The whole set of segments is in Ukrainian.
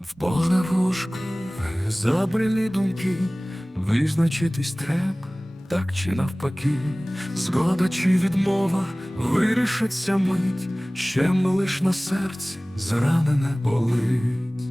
В поле вушку забрели думки, визначитись треба, так чи навпаки, згода чи відмова вирішиться мить, ще лиш на серці зранене болить.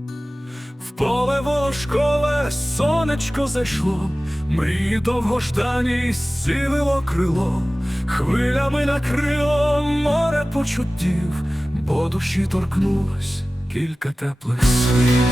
В поле волошкове сонечко зайшло, мрії довгождані сілило крило, хвилями накрило море почуттів, бо душі торкнулось кілька теплих слів.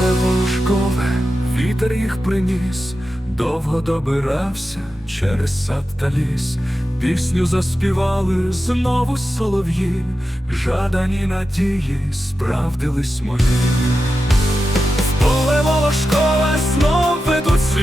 Волошкове, вітер їх приніс, довго добирався через сад та ліс. Пісню заспівали знову солов'ї, жадані надії справдились мої.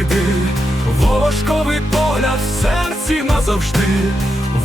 Сліди, волошковий погляд в серці назавжди,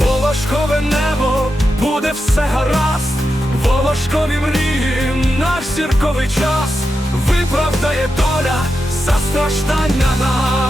волошкове небо буде все гаразд, волошкові мрії, наш зірковий час. Виправдає доля за страждання нас.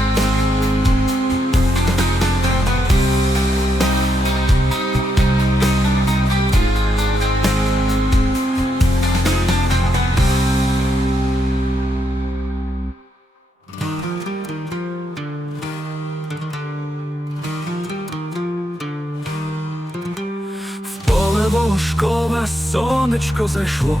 Волошкове сонечко зайшло,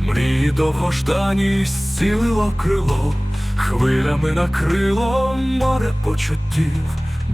мрії довгождані зцілило крило, хвилями накрило море почуттів,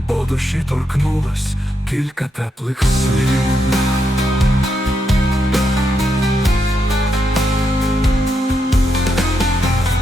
бо душі торкнулось кілька теплих слів.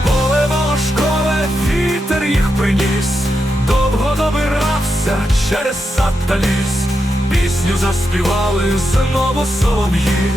Поле волошкове, вітер їх приніс, довго добирався через сад та ліс. Пісню заспівали знову солов'ї,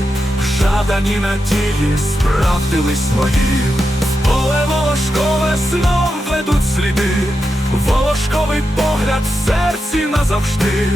жадані надії справдились мої. В поле волошкове знов ведуть сліди, волошковий погляд серці назавжди,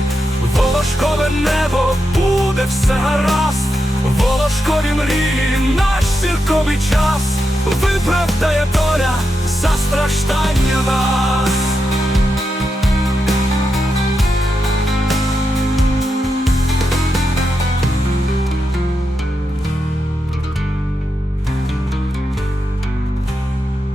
волошкове небо буде все гаразд, волошкові мрії, наш зірковий час. Виправдає доля за страждання нас.